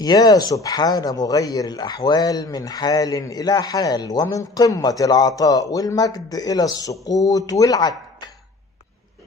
يا سبحان مغير الأحوال من حال إلى حال ومن قمة العطاء والمجد إلى السقوط والعك.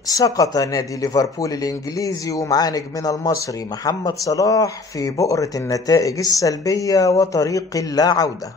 سقط نادي ليفربول الإنجليزي ومعاه نجمنا المصري محمد صلاح في بؤرة النتائج السلبية وطريق اللا عودة.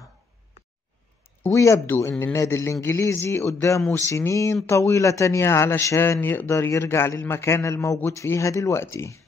ويبدو إن النادي الإنجليزي قدامه سنين طويلة تانية علشان يقدر يرجع للمكانة الموجود فيها دلوقتي.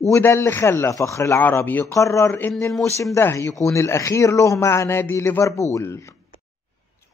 وده اللي خلى فخر العربي يقرر إن الموسم ده يكون الأخير له مع نادي ليفربول.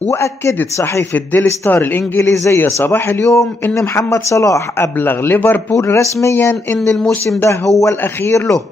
وأكدت صحيفة ديلي ستار الإنجليزية صباح اليوم إن محمد صلاح أبلغ ليفربول رسميا إن الموسم ده هو الأخير له.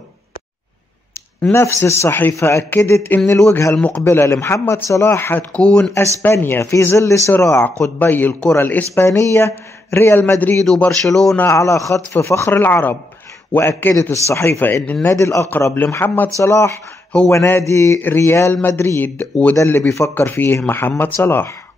نفس الصحيفة أكدت إن الوجهة المقبلة لمحمد صلاح هتكون أسبانيا في ظل صراع قطبي الكرة الإسبانية ريال مدريد وبرشلونة على خطف فخر العرب. وأكدت الصحيفة إن النادي الأقرب لمحمد صلاح هو نادي ريال مدريد وده اللي بيفكر فيه محمد صلاح.